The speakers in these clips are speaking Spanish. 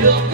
will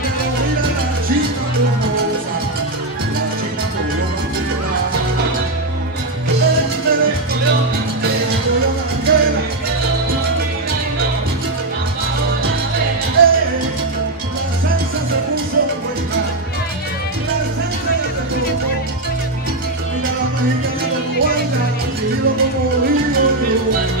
Viva como vivo yo.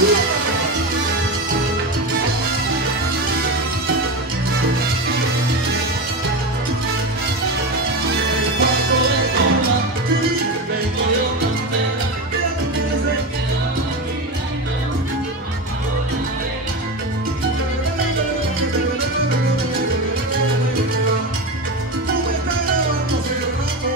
Yeah.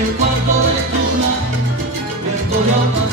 El cuarto de el color